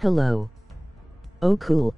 Hello. Oh cool.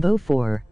4.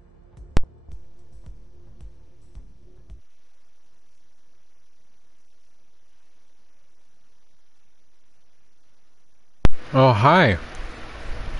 Oh, hi.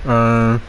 Uh,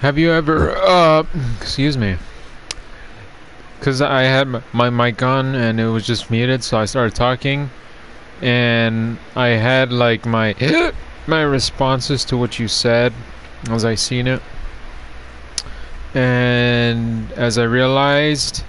have you ever, uh, excuse me. Because I had my mic on and it was just muted, so I started talking. And I had, like, my, my responses to what you said as I seen it. And as I realized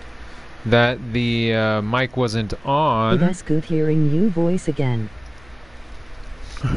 that the uh, mic wasn't on. It is good hearing you voice again.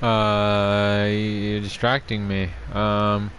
uh, you're distracting me. Um.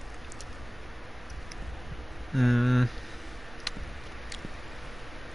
Mm,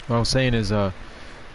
what I'm saying is, uh,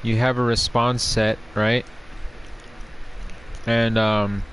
you have a response set, right? And um,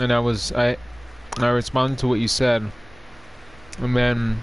and I was I, I responded to what you said, and then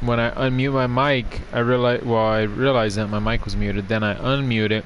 when I unmute my mic, I realize well, I realized that my mic was muted. Then I unmute it,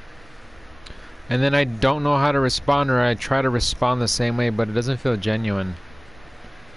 and then I don't know how to respond, or I try to respond the same way, but it doesn't feel genuine.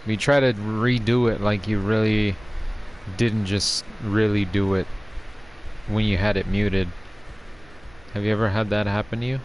If you try to redo it like you really didn't just really do it when you had it muted. Have you ever had that happen to you?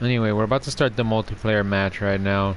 Anyway, we're about to start the multiplayer match right now.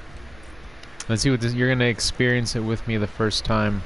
Let's see what this, you're gonna experience it with me the first time.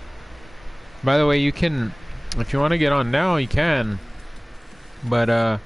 By the way, you can, if you want to get on now, you can. But uh,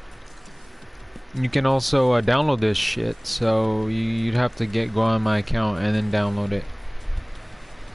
you can also uh, download this shit. So you, you'd have to get go on my account and then download it,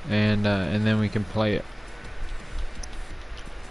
and uh, and then we can play it.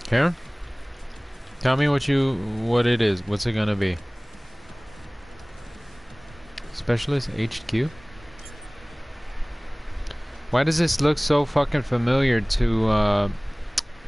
Karen, tell me what you what it is. What's it gonna be? Specialist HQ. Why does this look so fucking familiar to uh,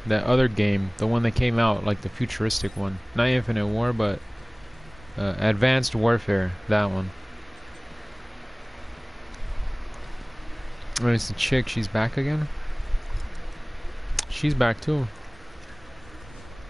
that other game, the one that came out, like the futuristic one? Not Infinite War, but uh, Advanced Warfare, that one. Oh, it's the chick, she's back again? She's back too.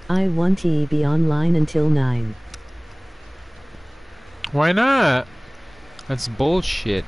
I want to be online until 9. Why not? That's bullshit.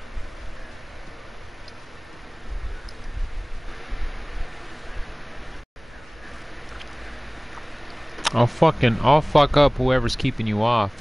I'll fucking, I'll fuck up whoever's keeping you off.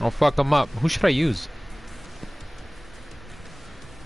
I'll fuck them up. Who should I use?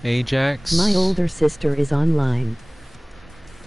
Ajax? My older sister is online.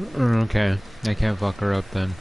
Mm, Okay, I can't fuck her up then.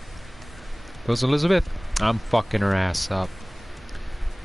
Goes Elizabeth? I'm fucking her ass up.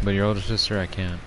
But your older sister, I can't.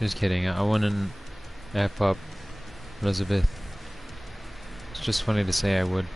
Just kidding, I wouldn't F up Elizabeth. It's just funny to say I would.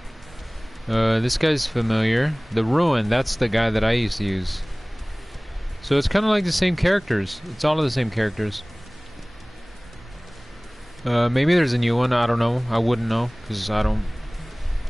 Uh, this guy's familiar. The Ruin, that's the guy that I used to use. So it's kind of like the same characters. It's all of the same characters. Uh, maybe there's a new one. I don't know. I wouldn't know because I don't.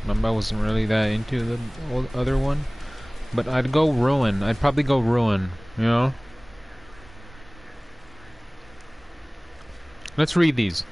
I wasn't really that into the other one. But I'd go Ruin. I'd probably go Ruin. You know. Let's read these.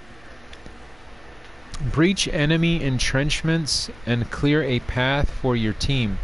Breach enemy entrenchments and clear a path for your team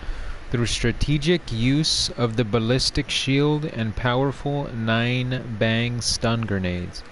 through strategic use of the ballistic shield and powerful 9 bang stun grenades.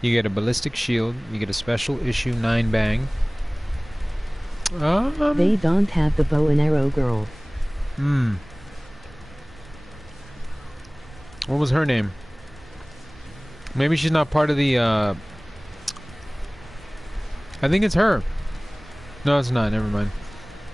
You get a ballistic shield, you get a special issue 9 bang. Um, They don't have the bow and arrow girl. hmm. What was her name? Maybe she's not part of the, uh... I think it's her. No, it's not. Never mind.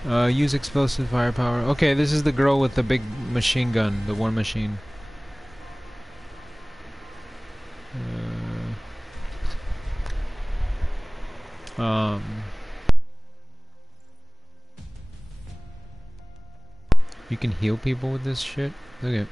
Uh, use explosive firepower. Okay, this is the girl with the big machine gun, the war machine. Uh, um... You can heal people with this shit? Look at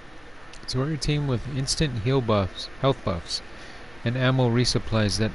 Support your team with instant heal buffs, health buffs, and ammo resupplies that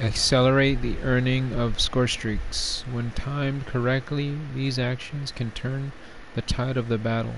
accelerate the earning of score streaks. When timed correctly, these actions can turn the tide of the battle.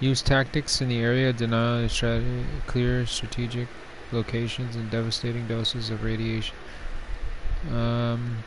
Use tactics in the area, deny strategy, clear strategic locations, and devastating doses of radiation. Um,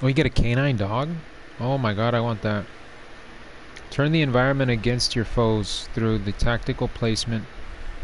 Oh, you get a canine dog? Oh my god, I want that. Turn the environment against your foes through the tactical placement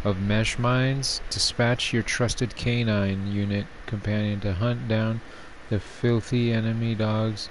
of mesh mines. Dispatch your trusted canine unit companion to hunt down the filthy enemy dogs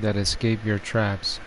that escape your traps.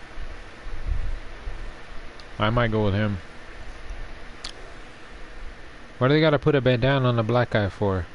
I might go with him. What do they gotta put a bandana on the black guy for?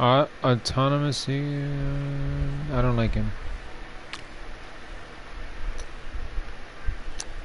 Uh, autonomous. Uh, I don't like him.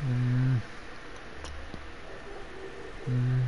Mm. Mm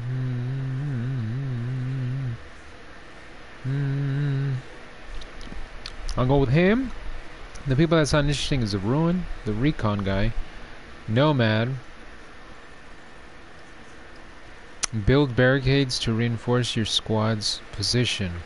-hmm. I'll go with him. The people that sound interesting is the Ruin, the Recon guy, Nomad. Build barricades to reinforce your squad's position.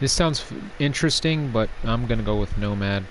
This sounds interesting, but I'm gonna go with Nomad.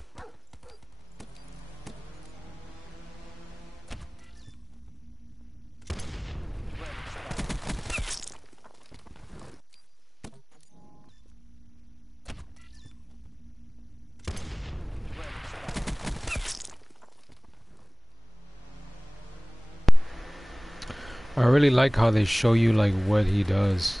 I really like how they show you like what he does.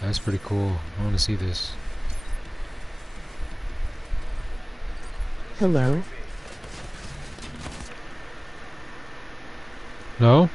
That's pretty cool. I want to see this. Hello? No?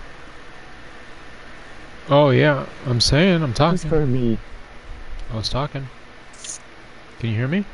Oh yeah, I'm saying, I'm talking. Who's for me? I was talking. Can you hear me?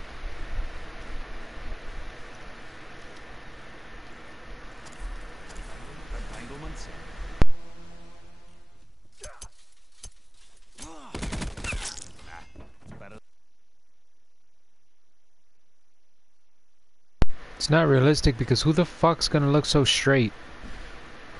It's not realistic because who the fuck's gonna look so straight?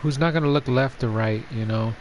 Who's not gonna look left or right, you know?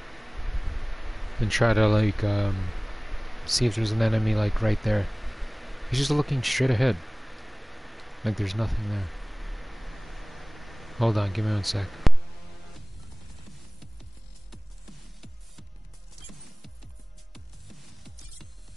And try to like um, see if there's an enemy like right there. He's just looking straight ahead. Like there's nothing there. Hold on, give me one sec.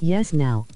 Yes now.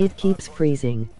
It keeps freezing.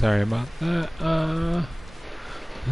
Sorry about that. Uh,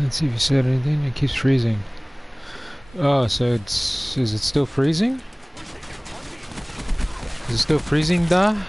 let's see if you said anything. It keeps freezing. Oh, so it's is it still freezing? Is it still freezing, da?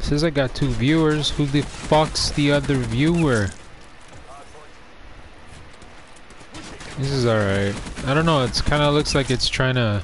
Says I got two viewers. Who the fuck's the other viewer? This is alright. I don't know. It's kind of looks like it's trying to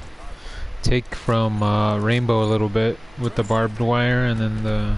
take from uh, Rainbow a little bit with the barbed wire and then the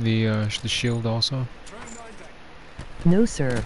the uh, the shield also? No, sir.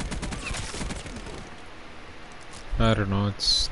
I don't know. It's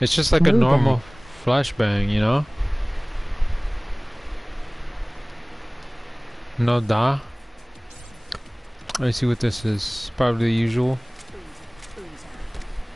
It's just like a No normal flashbang, you know? No da. I see what this is. Probably the usual.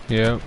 Yep.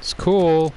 It's cool.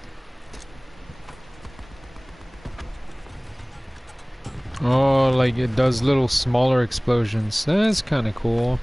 Like it does little smaller explosions. That's kind of cool.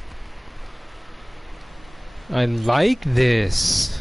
I like this.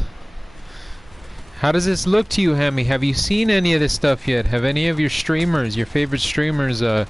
How does this look to you, Hammy? Have you seen any of this stuff yet? Have any of your streamers, your favorite streamers, uh,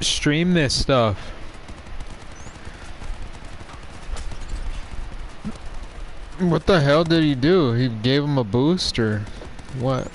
stream this stuff? What the hell did he do? He gave him a boost or what?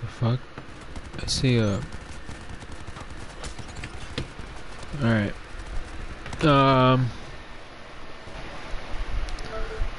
The fuck? I see a. Alright. Um.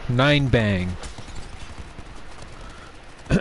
Nine bang.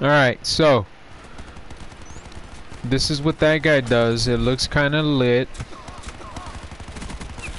Alright, so. This is what that guy does. It looks kind of lit.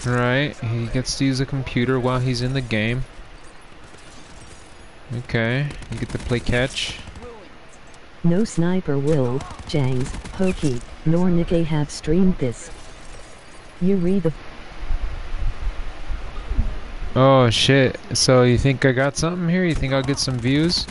Right, he gets to use a computer while he's in the game. Okay, you get to play catch. No sniper will, Jangs, Pokey, nor Nikkei have streamed this. You read the Oh shit. So you think I got something here? You think I'll get some views?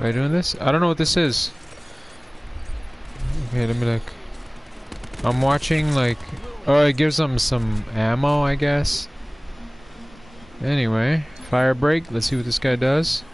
By doing this? I don't know what this is. Okay, let me look. I'm watching like oh it gives them some ammo I guess. Anyway, fire break, let's see what this guy does.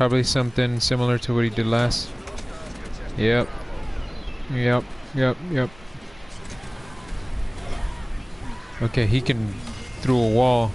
Probably something similar to what he did last. Yep. Yep, yep, yep. Okay, he can through a wall.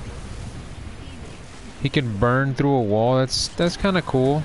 He can burn through a wall. That's that's kind of cool.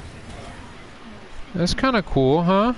That's kind of cool, huh?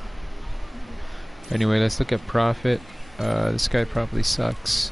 Anyway, let's look at Prophet. Uh, this guy probably sucks.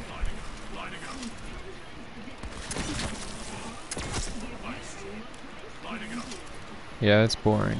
Yeah, it's boring.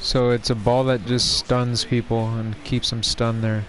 So it's a ball that just stuns people and keeps them stunned there.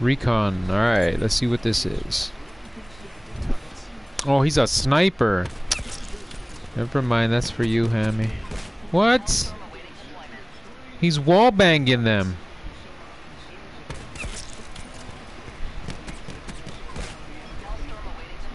Recon. Alright, let's see what this is. Oh, he's a sniper. Never mind, that's for you, Hammy. What? He's wall banging them.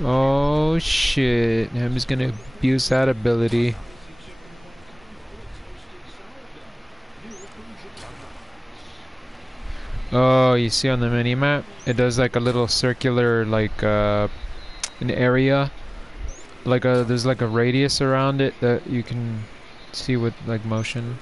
Oh shit. Hammy's gonna abuse that ability. Oh, you see on the mini map, it does like a little circular, like uh, an area, like a there's like a radius around it that you can see with like motion.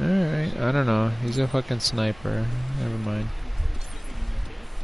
All right, I don't know. He's a fucking sniper. Never mind.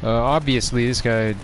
Uh, obviously this guy.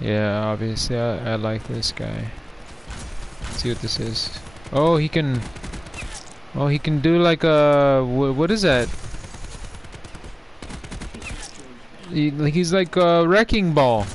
Yeah, obviously I, I like this guy. Let's see what this is. Oh, he can. Oh, he can do like a wh what is that? He, he's like a wrecking ball.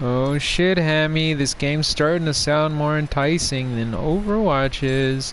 Oh shit, Hammy! This game's starting to sound more enticing than Overwatch is.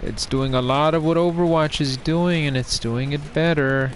It's doing a lot of what Overwatch is doing, and it's doing it better.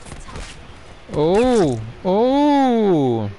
Oh, oh.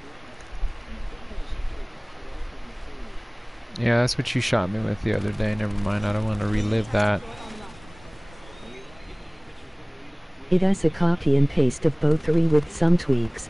Yeah, that's what you shot me with the other day. Never mind, I don't want to relive that. It is a copy and paste of both three with some tweaks.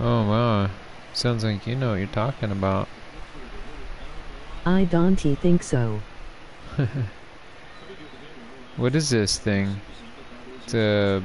Oh wow, sounds like you know what you're talking about. I don't think so. What is this thing? It's a...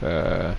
Uh...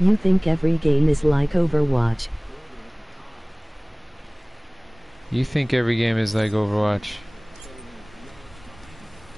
You think every game is like Overwatch. You think every game is like Overwatch?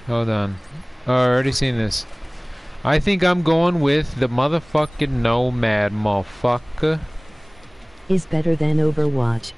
Hold on. Oh, I already seen this. I think I'm going with the motherfucking Nomad, motherfucker. is better than Overwatch.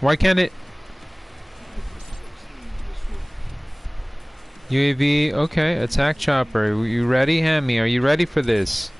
Why can't it? UAV, okay, attack chopper. You ready, Hammy? Are you ready for this?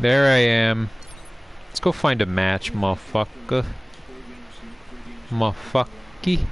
There I am. Let's go find a match, motherfucker. Motherfucky.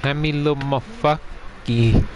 Hammy little motherfucky.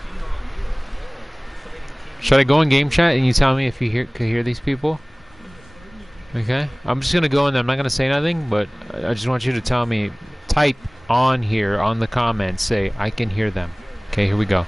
Should I go in game chat and you tell me if you hear could hear these people? Okay. I'm just gonna go in there. I'm not gonna say nothing, but I just want you to tell me. Type on here on the comments. Say I can hear them. Okay. Here we go.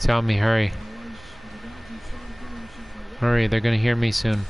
Tell me. Hurry. Hurry. They're gonna hear me soon.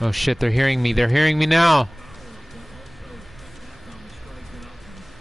Oh shit. They're hearing me. They're hearing me now.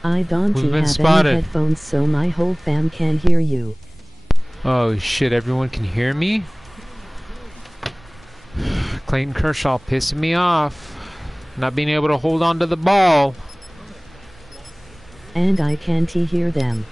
I don't We've been have spotted. any headphones so my whole fam can hear you. Oh shit, everyone can hear me? Clayton Kershaw pissing me off. Not being able to hold on to the ball. And I can't hear them.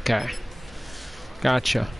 Okay. Gotcha.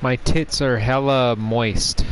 My tits are hella moist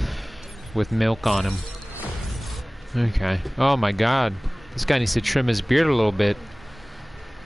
with milk on him. Okay. Oh my god. This guy needs to trim his beard a little bit.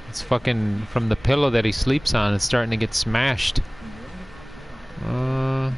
It's fucking from the pillow that he sleeps on. It's starting to get smashed. Uh,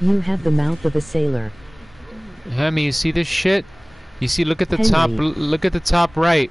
You have the mouth of a sailor. Hemi, you see this shit? You see, look at the top, Henry. l- look at the top right.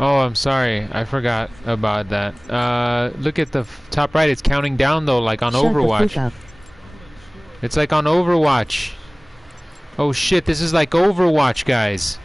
Oh, I'm sorry, I forgot about that. Uh, look at the f- top right. It's counting down though, like on Shut Overwatch. It's like on Overwatch. Oh shit, this is like Overwatch, guys.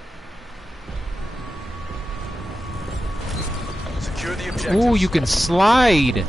Secure. Ooh, you can slide.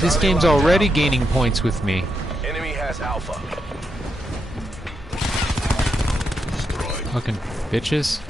This game's already gaining points with me. Enemy has Alpha. Fucking bitches.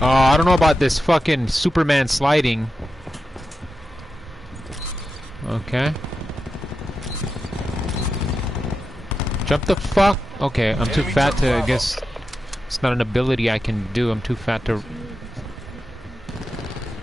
Oh, I don't know about this fucking Superman sliding. Okay. Jump the fuck. Okay, I'm too fat to. I guess it's not an ability I can do. I'm too fat to.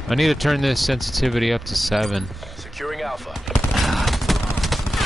I need to turn this sensitivity up to seven. Securing Alpha.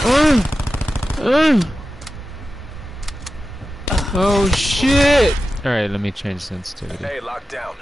Uh, uh. Oh shit! All right, let me change sensitivity. A locked down.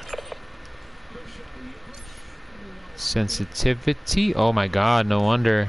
Sensitivity? Oh my god, no wonder.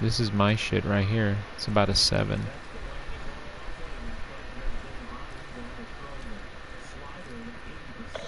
This is my shit right here. It's about a 7.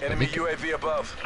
Enemy UAV above.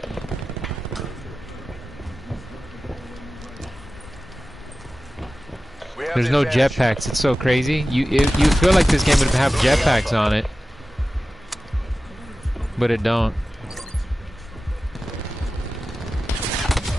There's no jetpacks. It's so crazy. You it, you feel like this game would have jetpacks on it, but it don't.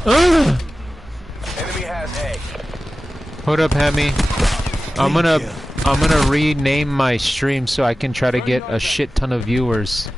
Ugh! Enemy has A. Hold up, Hemi. I'm gonna I'm gonna rename my stream so I can try to get a shit ton of viewers.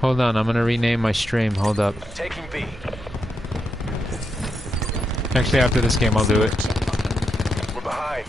Hold on, I'm gonna rename my stream. Hold up. Taking B. Actually, after this game, I'll do it. We're behind.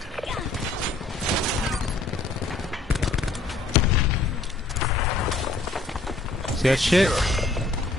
See that shit?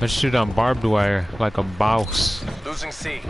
Let's shoot on barbed wire like a boss. Losing C.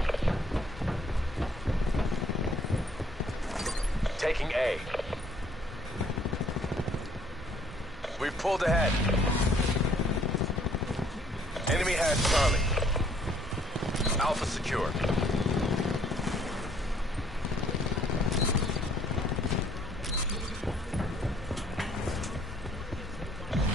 Taking A. We've pulled ahead. Enemy has Charlie. Alpha secure.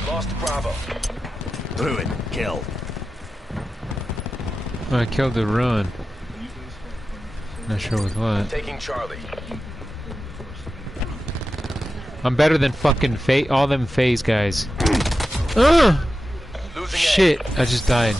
Lost Bravo. Ruin. Kill. I killed the ruin. Not sure with what. Taking Charlie. I'm better than fucking fa- all them phase guys. Ugh! Losing Shit! I just died.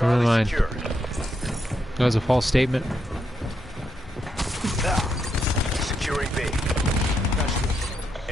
Never mind. That was a false statement. Ah. Securing B.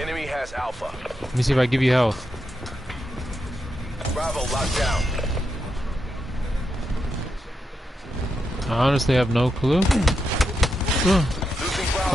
Enemy has Alpha. Let me see if I give you health. Bravo locked down. I honestly have no clue.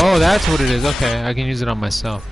Oh, that's what it is. Okay, I can use it on myself.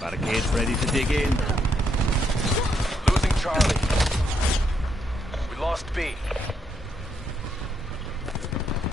Barricades ready to dig in. Losing Charlie. We lost B.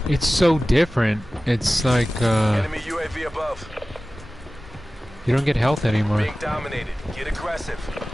It's so different. It's like uh, Enemy UAV above. you don't get health anymore. Being dominated. Get aggressive.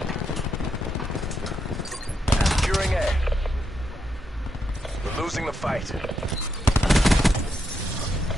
Securing A. We're losing the fight.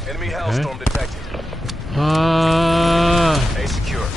Enemy Hellstorm detected. Ah, A secure.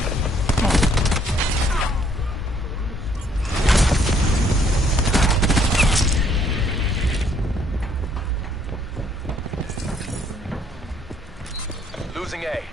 Losing A.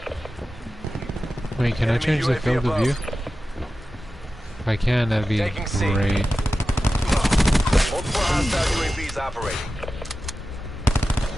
wait, can I Enemy change the UAV field of view? If I can, that'd be great. Multiple hostile UAVs operating.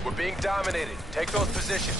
We're being dominated. Take those positions.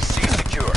C secure.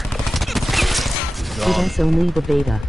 So that's only the beta.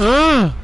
Ah!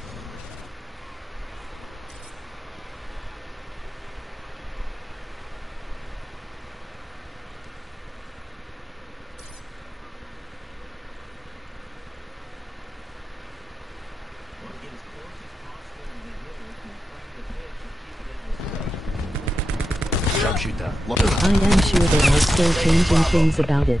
Sharpshooter. Look. I am sure they are still changing things about it.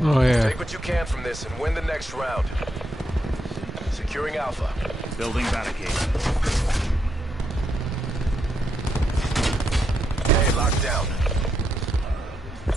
Oh yeah. Take what you can from this and win the next round. Securing Alpha. Building barricade. A locked down.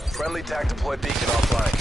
Friendly TAC deployed beacon offline.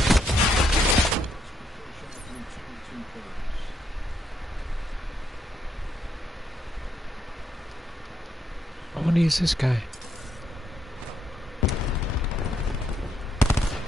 I want to use this guy.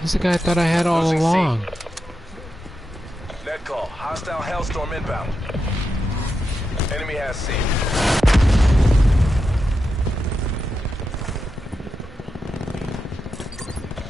This is the guy I thought I had all Losing C. along. Net call. Hostile Hellstorm inbound. Enemy has C.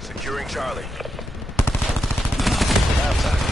Securing Charlie. Halftime.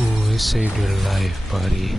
Ooh, this saved your life, buddy.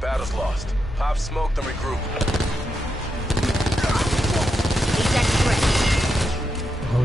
Battle's lost. Pop smoke, then regroup.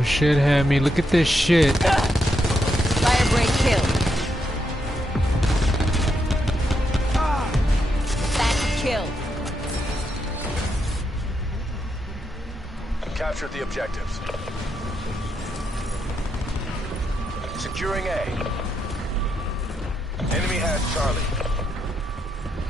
Oh shit, Hammy, look at this shit. Firebreak kill. Back kill. Captured the objectives. Securing A. Enemy has Charlie.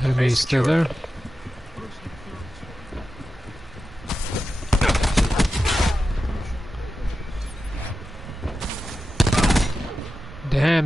Hammy still there?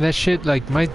That shit, like, my...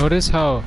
Notice how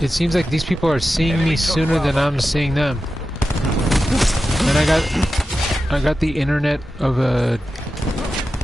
it seems like these people are seeing me sooner than I'm seeing them. And I got, I got the internet of a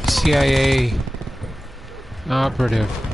CIA operative.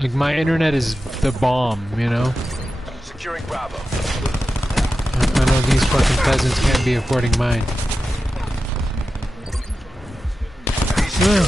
Like my internet is the bomb, you know. Securing Bravo. I, I know these fucking peasants can't be affording mine. B secure.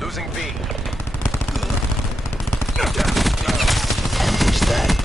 Losing B. Ambush that.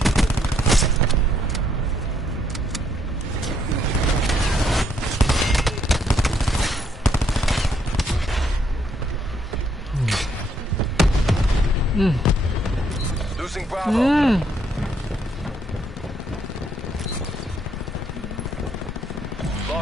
Losing Bravo.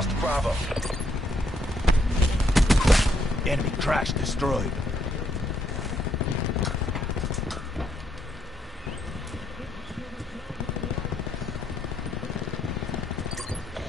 Lost Bravo. Enemy crash destroyed.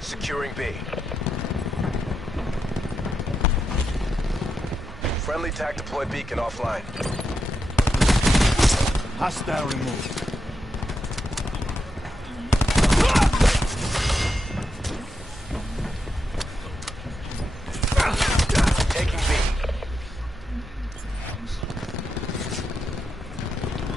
Securing B. Friendly TAC deployed beacon offline. Hostile removed.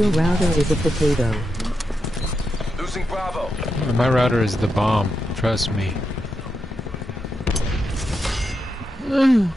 Your router is a potato. Losing Bravo. My router is the bomb. Trust me. Move!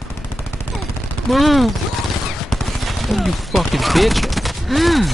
Oh, you fucking bitch! Mm.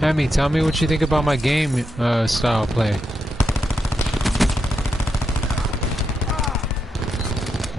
Hammy, tell me what you think about my game uh, style play.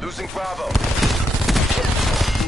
Losing Bravo.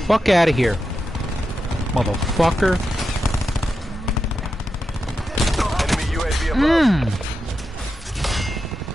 Fuck out of here, motherfucker! Mm.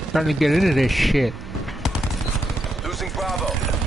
Starting to get into this shit. Losing Bravo.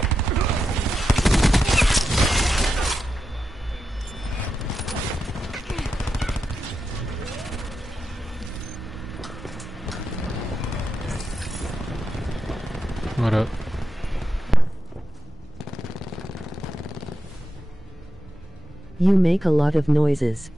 You make a lot of noises.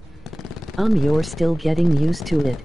Um, you're still getting used to it.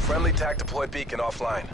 Friendly TAC deploy beacon offline.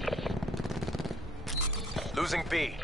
Losing B.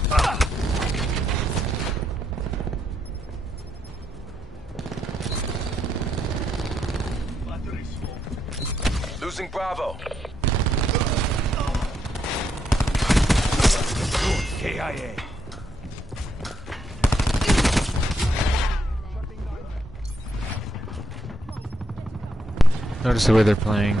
The way they're playing.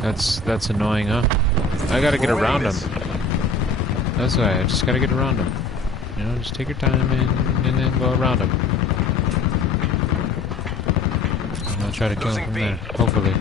That's that's annoying, huh? I gotta get around them. That's why I just gotta get around them. You know, just take your time and, and then go around them. And I'll try to kill them from there. Hopefully.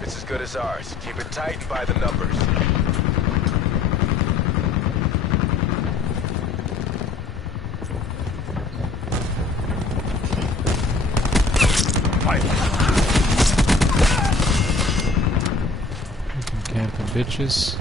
It's as good as ours. Keep it tight by the numbers. Fire. Fucking camping bitches.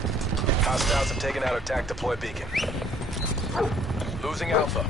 Hostiles have taken out our TAC deploy beacon. Losing Alpha.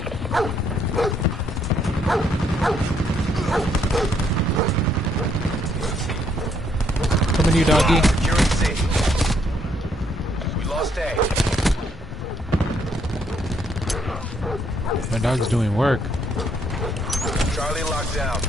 Coming to you, doggy. We lost A. My dog's doing work. Charlie locked down.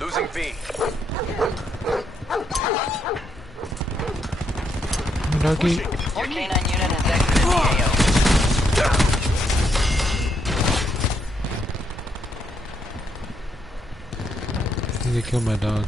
Losing B. Come on, doggy. Your canine unit has exited the AO. I think they killed my dog.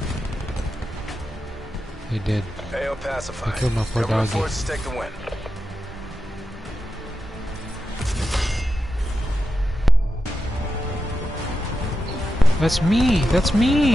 They did. AO pacified. They killed my poor doggy. forces take the win. That's me. That's me.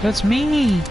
That's me.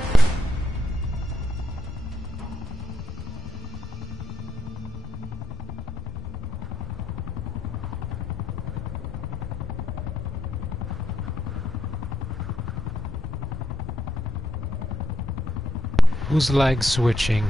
Who's lag switching?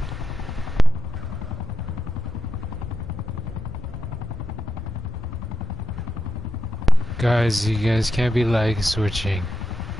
Guys, you guys can't be lag switching.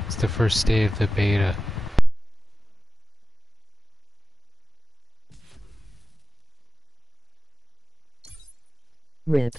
It's the first day of the beta. RIP.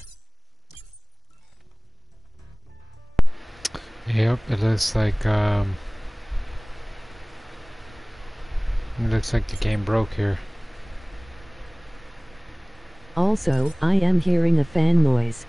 Yep, it looks like um it looks like the game broke here. Also, I am hearing a fan noise.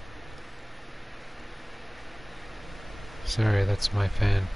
Sorry, that's my fan.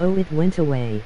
Oh, it went away.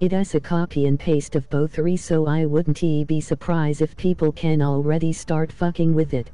It is a copy and paste of BO3 so I wouldn't be surprised if people can already start fucking with it.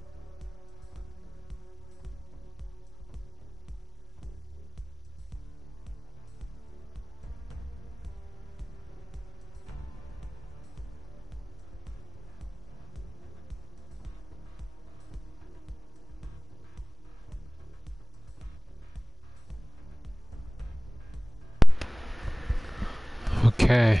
Okay.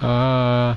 Uh,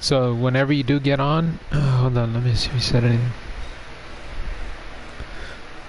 so whenever you do get on, hold on, let me see if you said anything.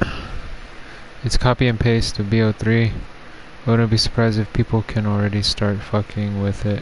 It's copy and paste to BO3. I wouldn't be surprised if people can already start fucking with it.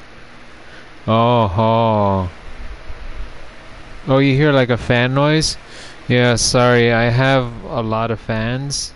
Oh, oh. Oh, you hear like a fan noise? Yeah, sorry, I have a lot of fans.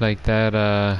Like that, uh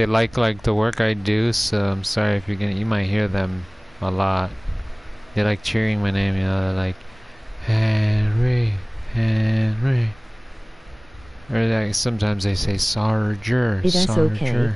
they like like the work I do, so I'm sorry if you're gonna you might hear them a lot. They like cheering my name, you know, they're like Henry, Henry. Or like sometimes they say Sarger, Sarger. okay.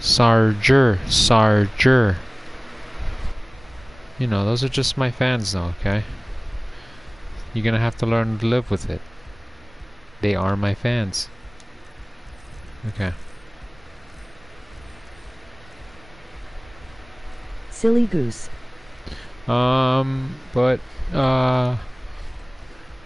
Sarger, Sarger. You know, those are just my fans though, okay? You're gonna have to learn to live with it. They are my fans. Okay. Silly goose. Um, but, uh,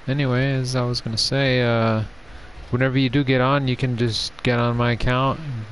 anyway, as I was gonna say, uh, whenever you do get on, you can just get on my account and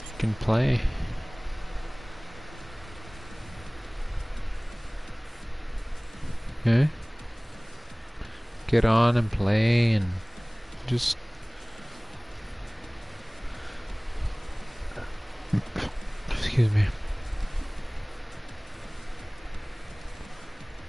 you can play. Okay? Get on and play and just excuse me.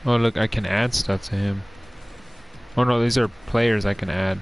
Oh look, I can add stuff to him. Oh no, these are players I can add.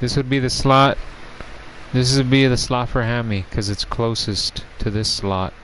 This would be the slot. This would be the slot for Hamie, because it's closest to this slot.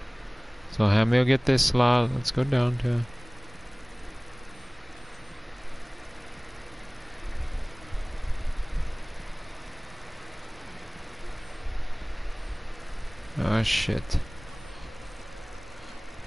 So Hamie will get this slot. Let's go down to... Oh shit.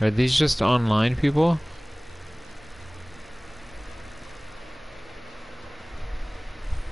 Are these just online people?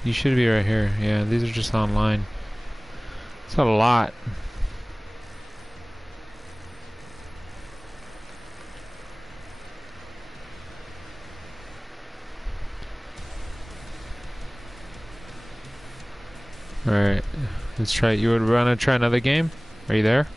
You should be right here. Yeah, these are just online. It's a lot. Alright, let's try. You would want to try another game? Are you there?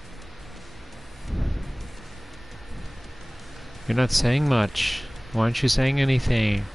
You're not saying much. Why aren't you saying anything?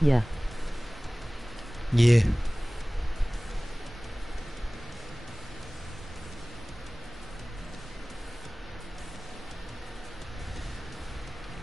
Yeah. Yeah.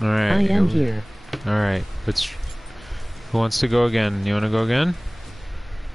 Alright. I am we- here. Alright, let's. Who wants to go again? You want to go again?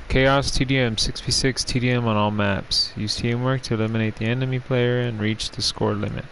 Chaos TDM 6v6 TDM on all maps. Use teamwork to eliminate the enemy player and reach the score limit.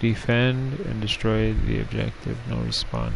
Defend and destroy the objective. No respawn.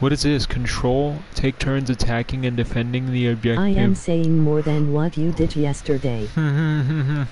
What is this? Control? Take turns attacking and defending the objective. I am saying more than what you did yesterday. I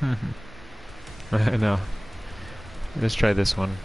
know. Let's try this one.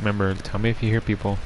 Remember, tell me if you hear people.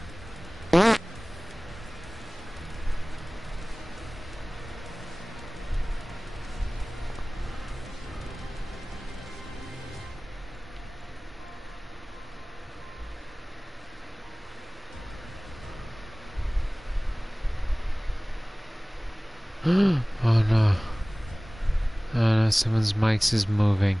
Someone's mics is moving.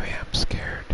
Maybe I'm scared.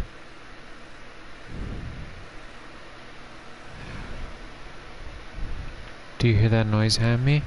Do you hear that noise, Hamie?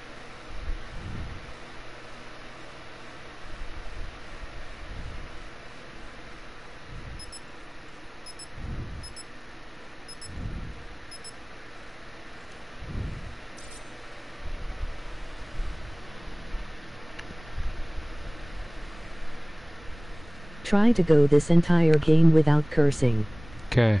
Try to go this entire game without cursing. Okay.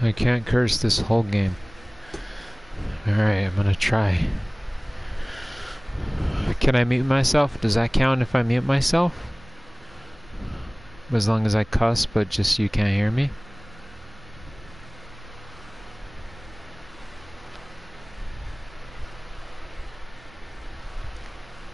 I can't curse this whole game. Alright, I'm gonna try. Can I mute myself? Does that count if I mute myself? As long as I cuss, but just you can't hear me?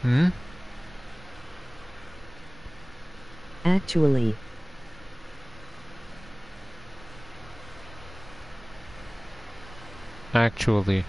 Hmm? Actually, Actually.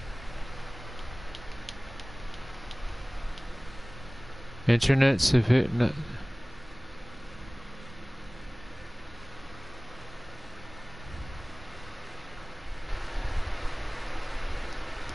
Internet sufficient.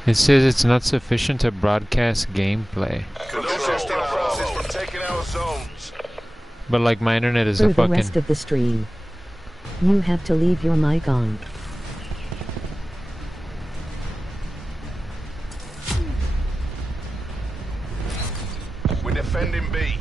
It says it's not sufficient to broadcast gameplay. Contesting forces from taking our zones. But like my internet is for a the fucking rest of the stream, you have to leave your mic on. We're defending B.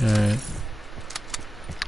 Alright.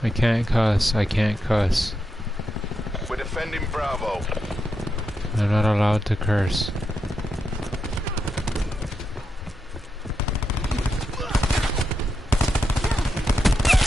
I can't cuss, I can't cuss. We're defending Bravo. I'm not allowed to curse.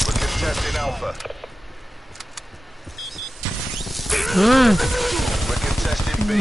We're contesting Alpha. We're contesting B.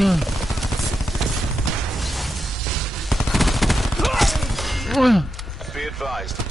Be advised.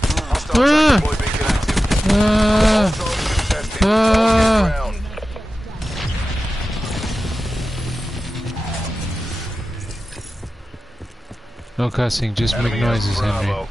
No cussing, just make Enemy on noises, Henry.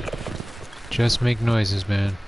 Just make noises, man.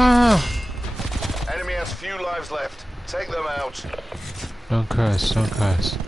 Ah! Enemy has few lives left. Take them out. Don't cuss, don't cuss.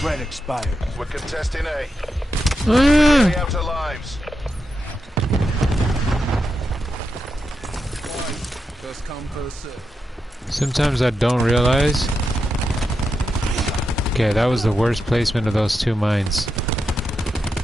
Threat expired. We're contesting A. Ah! Enemy out of lives. First come, first serve. Sometimes I don't realize. Okay, that was the worst placement of those two mines.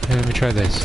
Hey, let me try this.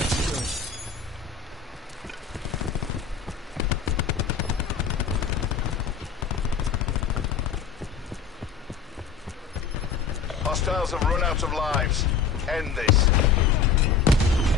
Hostiles have run out of lives. End this.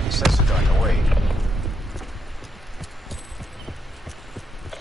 Sensor going away.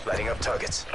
Lighting up targets.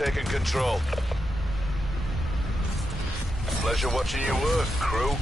We've control. Pleasure watching you work, crew.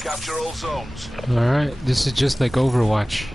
Capture all zones. Alright, this is just like Overwatch.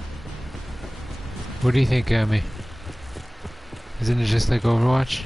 What do you think, Amy? Isn't it just like Overwatch?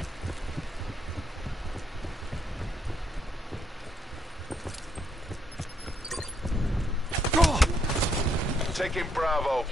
Taking Bravo.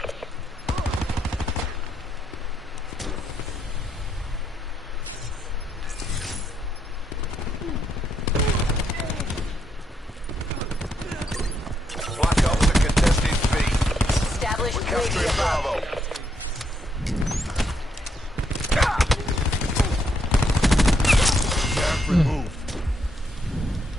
Black Ops are contesting B. Established We're UAV capturing above. Bravo. Sheriff removed.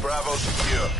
Bravo secure.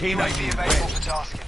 K9 available for tasking.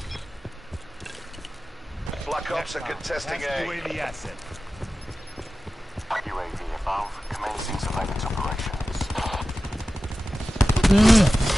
Black Ops are contesting That's A. UAV asset. UAV above, commencing surveillance operations.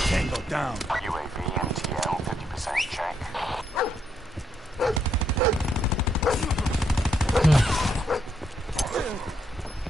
Tango down. UAV MTL 50% check.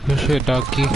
Good shit, doggy.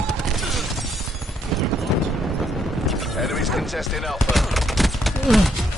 Enemies contesting Alpha.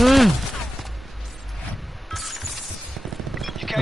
I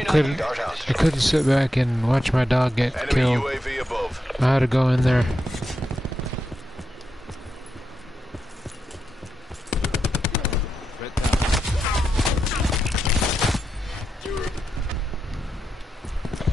couldn't, out. I couldn't sit back and watch my dog get Enemy killed. UAV above. I had to go in there.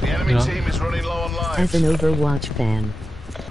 The enemy Yeah. team is running low on lives. As an Overwatch fan,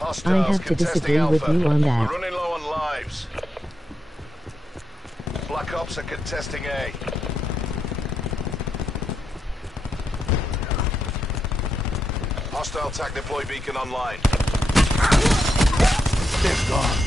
Hostiles I have to contesting disagree with you on that. We're running low on lives. Black Ops are contesting A. Hostile TAC deploy beacon online. They're gone.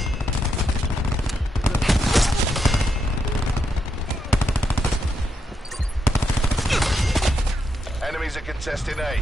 Enemies are contesting A.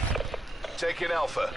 Taking Alpha.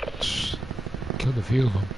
Killed a few of them.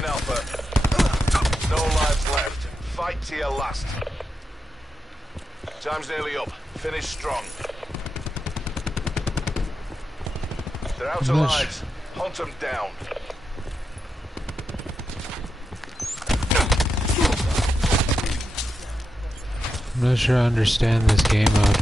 Contesting Alpha. No lives left. Fight to your last. Time's nearly up. Finish strong. They're out of lives. Hunt them down. I'm not sure I understand this game mode.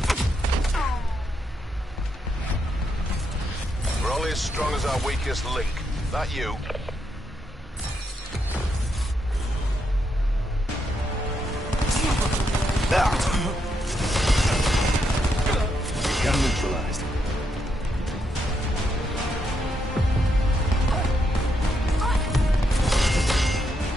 We're only as strong as our weakest link. That you.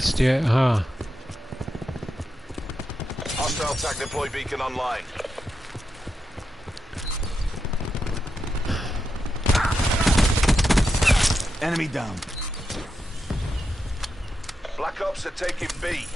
I haven't cussed huh? Hostile TAC deploy beacon online. Enemy down. Black Ops are taking B.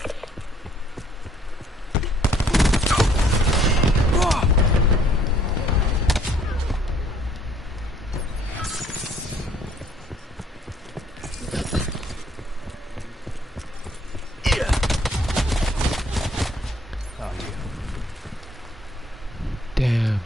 Damn.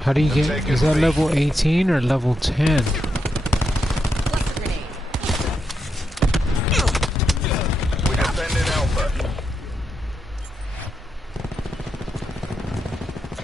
How do you get? Is that level 18 or level 10? Cluster grenade. We're defending Alpha.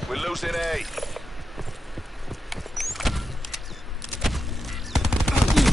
We're losing A.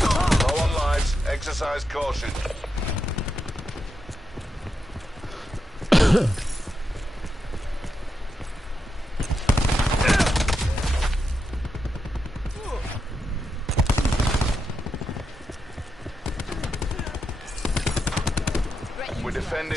Low on lives. Exercise caution.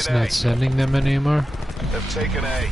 We're defending It's A. not sending them anymore. They've taken A.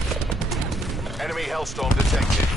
Enemy Hellstorm detected.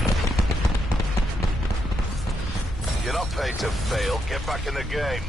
You're not paid to fail. Get back in the game.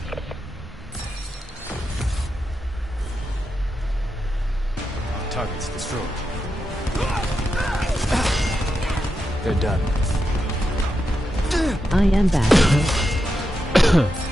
Targets destroyed. They're done. I am back.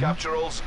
Capture alls.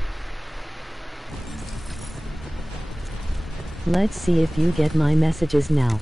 Let's see if you get my messages now.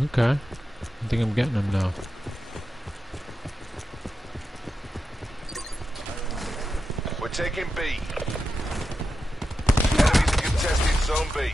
Okay. I think I'm getting them now. We're taking B. Enemies are contesting Zone B.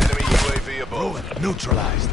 Enemy UAV above. Ruin neutralized.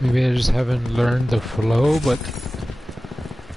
Maybe I just haven't learned the flow, but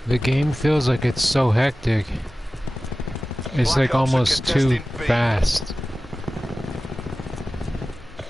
the game feels like it's so hectic. It's like almost too fast.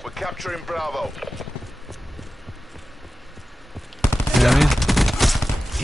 We're capturing Bravo. You know what I mean?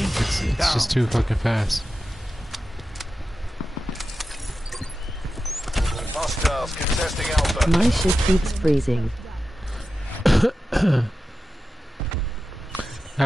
It's, it's just too fucking fast. Hostiles contesting Alpha. My ship keeps freezing.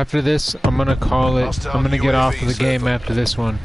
After this, I'm gonna call it. I'm gonna get off of the game after this one.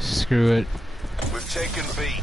Screw it. We've taken B.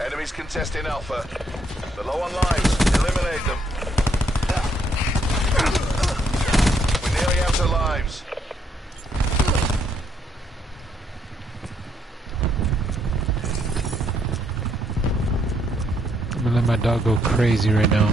Enemies contesting Alpha. They're low on lives. Eliminate them. We're nearly out of lives. I'm gonna let my dog go crazy right now.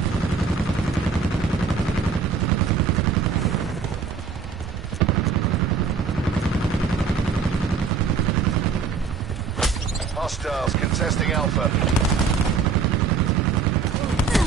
Hostiles contesting Alpha.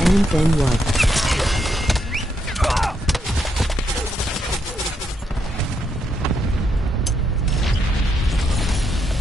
And then what?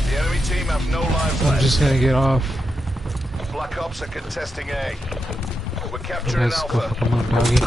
The enemy team have no lives I'm just gonna get off. Ops are contesting A. We're capturing go Alpha. up, doggy.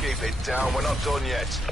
Keep it down, we're not done yet.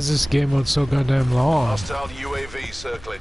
Is this game mode so goddamn long? Hostile UAV circling.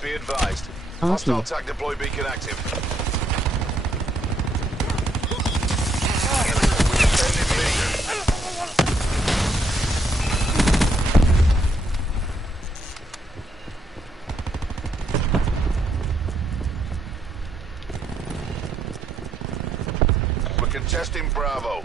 Be advised. Hostile Aki. attack deploy beacon active. We're defending B. We're contesting Bravo.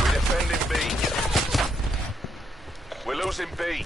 We're defending B. We're losing B.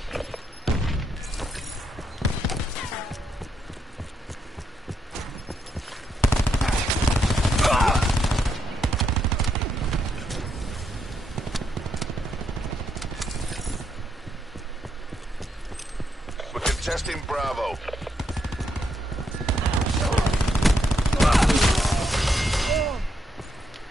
We're contesting Bravo.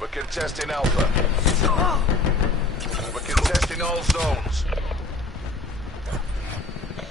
We're contesting Alpha. We're contesting all zones.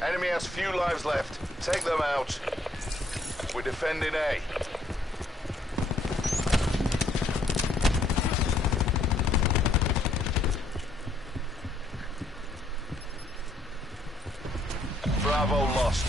Enemy has few lives left. Take them out. We're defending A. Bravo lost.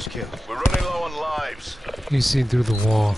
Crash kill. We're running low on lives. You see through the wall.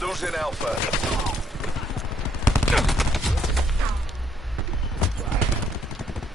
Losing Alpha.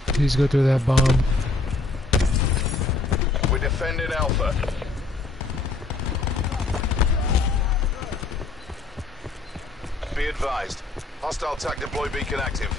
Please go through that bomb. We're defending Alpha. Be advised. Hostile attack deploy beacon active.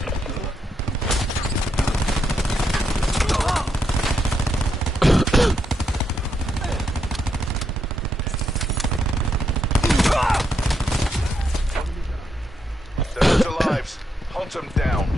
They're out of lives. Hunt them down.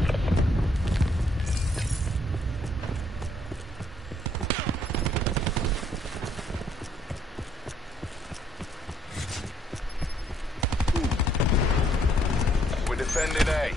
We're A.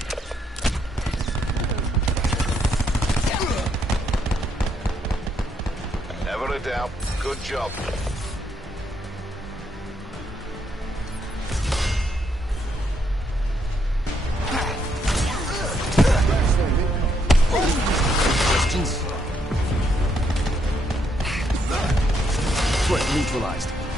Never a doubt. Good job.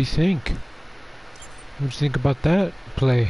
Do you think? What do you think about that play?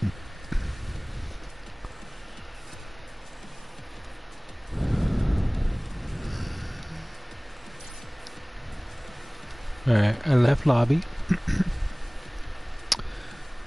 Alright, I left lobby.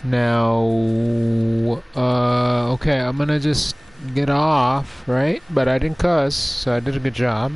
now, uh, okay, I'm gonna just get off, right? But I didn't cuss, so I did a good job.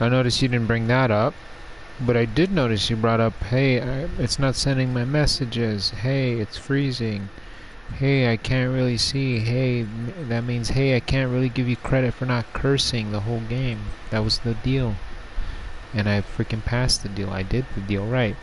I noticed you didn't bring that up. But I did notice you brought up, hey, I, it's not sending my messages. Hey, it's freezing. Hey, I can't really see. Hey, that means, hey, I can't really give you credit for not cursing the whole game. That was the deal. And I freaking passed the deal. I did the deal right.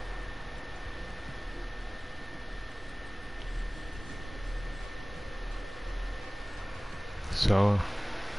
So,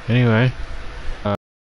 anyway,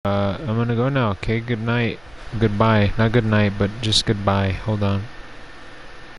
uh, I'm gonna go now. Okay, good night. Goodbye. Not good night, but just goodbye. Hold on.